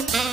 Bye.